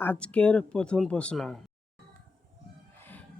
আজকের প্রথম প্রশ্ন।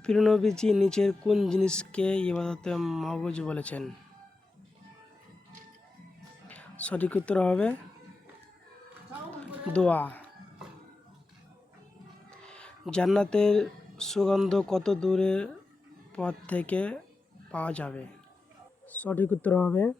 প্রিয়নবীজি নিচের কোন জিনিসকে ইবাদতে মগজ বলেছেন? সঠিক উত্তর হবে দোয়া। জান্নাতের সুগন্ধ কত দূরের পথ থেকে পাওয়া যাবে? সঠিক উত্তর হবে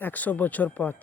একশো বছর পথ।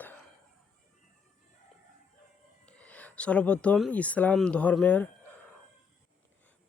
সর্বপ্রথম ইসলাম ধর্মের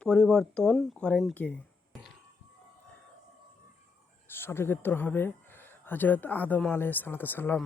পরিবর্তন করেন কে? সঠিক উত্তর হবে হজরত আদম আলাই সাল্লাম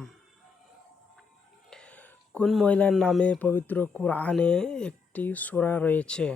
কোন মহিলার নামে পবিত্র কোরআনে একটি সূরা রয়েছে?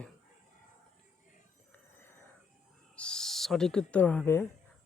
সঠিক উত্তর হবে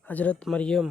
হজরত মারিয়ম।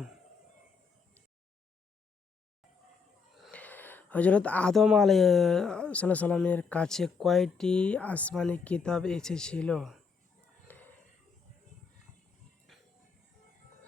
হজরত আদম আলাই সাল্লামের কাছে কয়টি আসমানি কিতাব এসেছিল?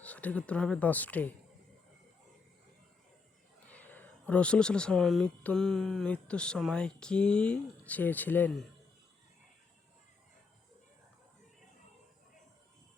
সঠিক উত্তর হবে দশটি। রসুল সাল্লাম মৃত্যু মৃত্যুর সময় কি চেয়েছিলেন?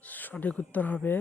সঠিক উত্তর হবে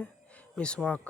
মিসওয়াক।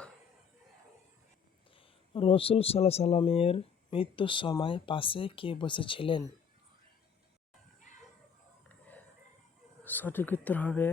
রসুল সাল্লাহ সাল্লামের মৃত্যুর সময় পাশে কে বসেছিলেন? সঠিক উত্তর হবে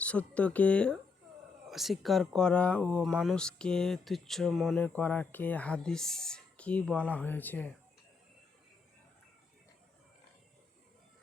সত্যকে অস্বীকার করা ও মানুষকে তুচ্ছ মনে করাকে হাদিস কি বলা হয়েছে?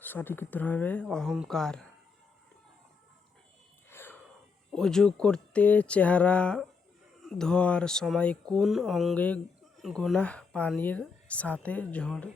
সঠিক উত্তর হবে অহংকার। অজু করতে চেহারা ধোয়ার সময় কোন অঙ্গে গুনাহ পানির সাথে ঝরে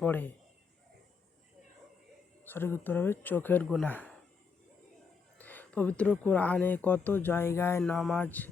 পড়ে? সঠিক উত্তর হবে চোখের গুনাহ। পবিত্র কোরআনে কত জায়গায় নামাজ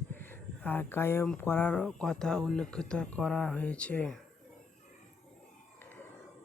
কায়েম করার কথা উল্লেখিত করা হয়েছে?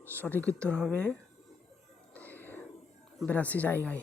সঠিক উত্তর হবে বিরাশি জায়গায়।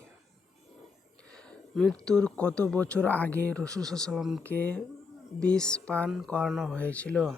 মৃত্যুর কত বছর আগে রসুল সাল্লামকে বিষ পান করানো হয়েছিল?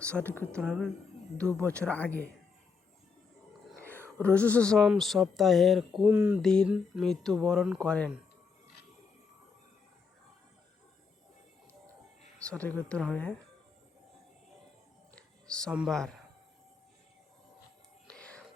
সঠিক উত্তর হবে দু বছর আগে। রসুল সাল্লাম সপ্তাহের কোন দিন মৃত্যুবরণ করেন? সঠিক উত্তর হবে সোমবার।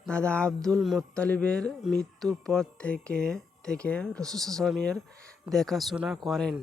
দাদা আব্দুল মোত্তালিবের মৃত্যুর পর থেকে থেকে রসুলামের দেখাশোনা করেন।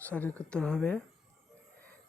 সঠিক উত্তর হবে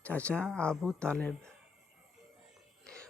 চাচা আবু তালেব।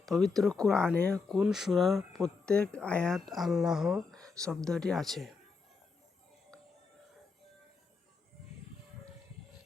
পবিত্র কোরআনে কোন সুরার প্রত্যেক আয়াত আল্লাহ শব্দটি আছে?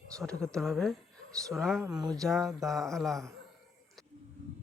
সঠিক উত্তর হবে সূরা মুজাদালা।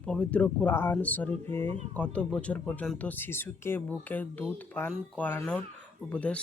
পবিত্র কোরআন শরীফে কত বছর পর্যন্ত শিশুকে বুকে দুধ পান করানোর উপদেশ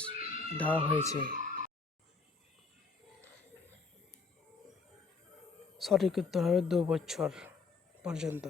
দেওয়া হয়েছে? সঠিক উত্তর হবে দু বছর পর্যন্ত।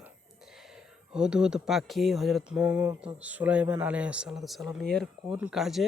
হুদহুদ পাখি হজরত মোহাম্মদ সুলাইমান আলহ সাল্লাম এর কোন কাজে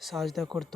সাহায্য করত?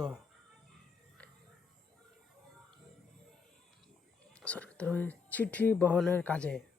চিঠি বহনের কাজে।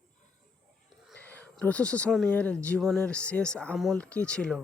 রসুলামের জীবনের শেষ আমল কি ছিল?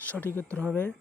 সঠিক উত্তর হবে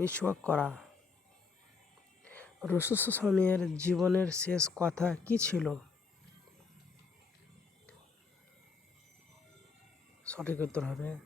মিসওয়াক করা। রসুলামের জীবনের শেষ কথা কি ছিল? সঠিক উত্তর হবে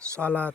সালাত।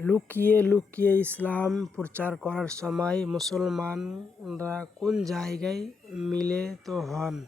লুকিয়ে লুকিয়ে ইসলাম প্রচার করার সময় মুসলমানরা কোন জায়গায় মিলিত হন?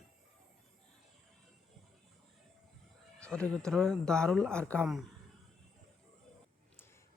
সঠিক উত্তর হবে দারুল আরকাম।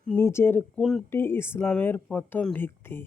নিচের কোনটি ইসলামের প্রথম ভিত্তি?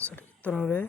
সঠিক উত্তর হবে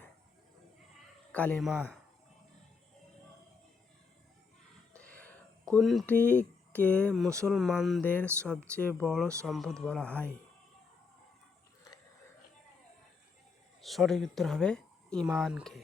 কালিমা। কোনটিকে মুসলমানদের সবচেয়ে বড় সম্পদ বলা হয়? সঠিক উত্তর হবে ইমানকে।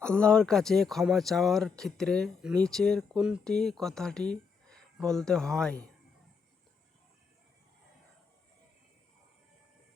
আল্লাহর কাছে ক্ষমা চাওয়ার ক্ষেত্রে নিচের কোনটি কথাটি বলতে হয়?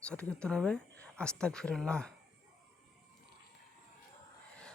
সঠিক উত্তর হবে আস্তাক ফিরুল্লাহ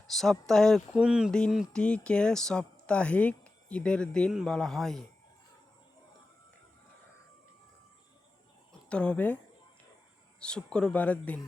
সপ্তাহের কোন দিনটিকে সাপ্তাহিক ঈদের দিন বলা হয়। উত্তর হবে, শুক্রবারের দিন।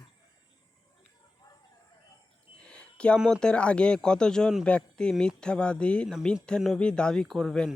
কিয়ামতের আগে কতজন ব্যক্তি মিথ্যাবাদী, মিথ্যা নবী দাবি করবেন?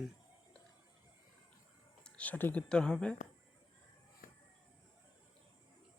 সঠিক উত্তর হবে,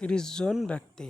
তিরিশ জন ব্যক্তি।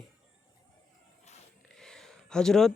হজরত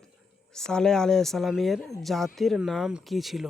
সালে আলাই সালামের জাতির নাম কি ছিল?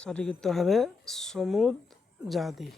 সঠিক উত্তর হবে সমুদ জাতি।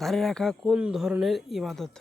ধারে রাখা কোন ধরনের ইবাদত?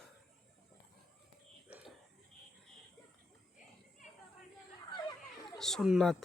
সুন্নাত।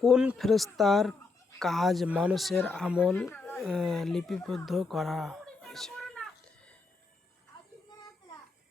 কোন ফেরস্তার কাজ মানুষের আমল লিপিবদ্ধ করা হয়েছে?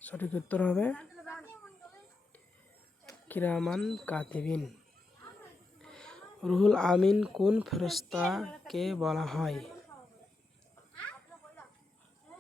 সঠিক উত্তর হবে কিরামান কাতিবিন। রুহুল আমিন কোন ফেরস্তাকে বলা হয়?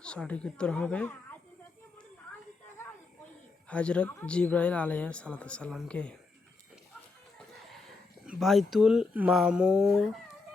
সঠিক উত্তর হবে হজরত জিব্রাইল আলাইহ সালাতামকে বাইতুল মামুর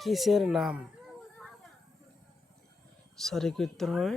কিসের নাম? সঠিক উত্তর হবে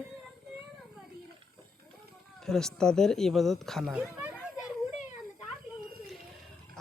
ফেরেস্তাদের ইবাদত খানা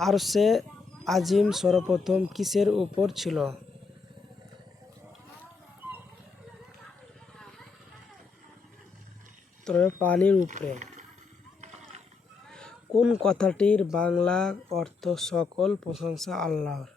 আর সে আজিম সর্বপ্রথম কিসের উপর ছিল? পানির উপরে। কোন কথাটির বাংলা অর্থ সকল প্রশংসা আল্লাহর?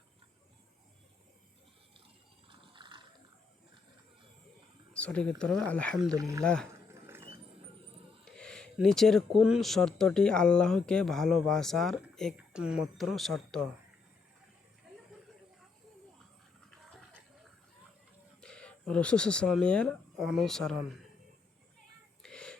সঠিক উত্তর হবে আলহামদুলিল্লাহ। নিচের কোন শর্তটি আল্লাহকে ভালোবাসার একমাত্র শর্ত? রসুলের অনুসরণ।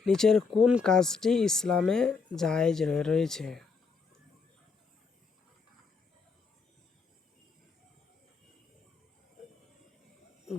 নিচের কোন কাজটি ইসলামে জায়েজ রয়েছে?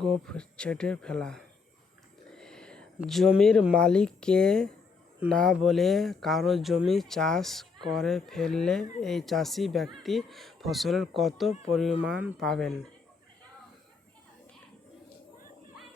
গোপ ছেটে ফেলা। জমির মালিককে না বলে কারও জমি চাষ করে ফেললে এই চাষি ব্যক্তি ফসলের কত পরিমাণ পাবেন?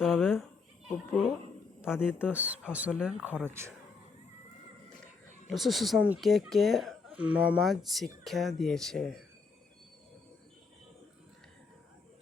তবে উপপাদিত ফসলের খরচ। রসুসলামকে কে নমাজ শিক্ষা দিয়েছে?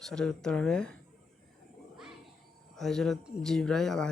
সঠিক উত্তর হবে হজরত জিব্রাই আলাহ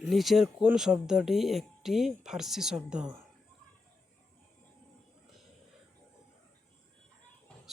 নিচের কোন শব্দটি একটি ফার্সি শব্দ?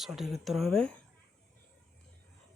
সঠিক উত্তর হবে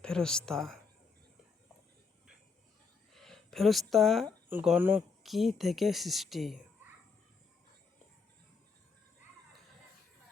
ফেরস্তা ফেরস্তা গণ কি থেকে সৃষ্টি।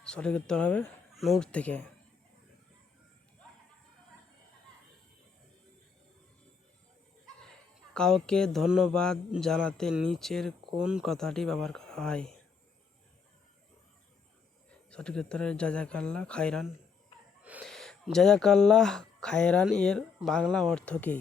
সঠিক উত্তর হবে নূর থেকে। কাউকে ধন্যবাদ জানাতে নিচের কোন কথাটি ব্যবহার করা হয়? সঠিক উত্তরে জাজাকাল্লাহ খায়রান। জাজাকাল্লাহ খায়রান এর বাংলা অর্থ কি?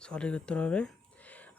সঠিক উত্তর হবে,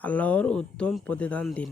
আল্লাহর উত্তম প্রতিদান দিন।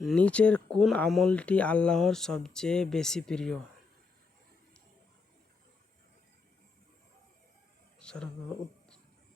নিচের কোন আমলটি আল্লাহর সবচেয়ে বেশি প্রিয়?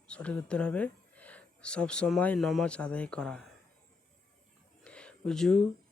সঠিক উত্তর হবে সব সময় নমাজ আদায় করা। উজুকে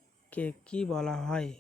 কি বলা হয়?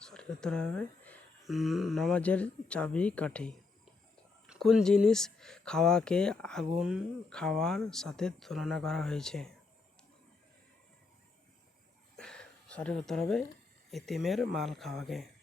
সঠিক উত্তর হবে নামাজের চাবি কাঠি। কোন জিনিস খাওয়াকে আগুন খাওয়ার সাথে তুলনা করা হয়েছে? সঠিক উত্তর হবে, এতিমের মাল খাওয়াকে।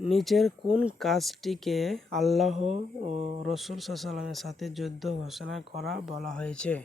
নিজের কোন কাজটিকে আল্লাহ ও রসুল সাল্লামের সাথে যুদ্ধ ঘোষণা করা বলা হয়েছে?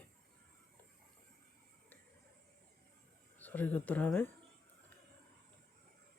সঠিক উত্তর হবে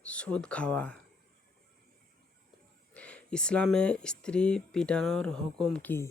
সুদ খাওয়া। ইসলামে স্ত্রী পিটানোর হুকুম কি?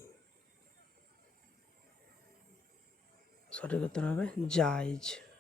সঠিক উত্তর হবে জায়জ।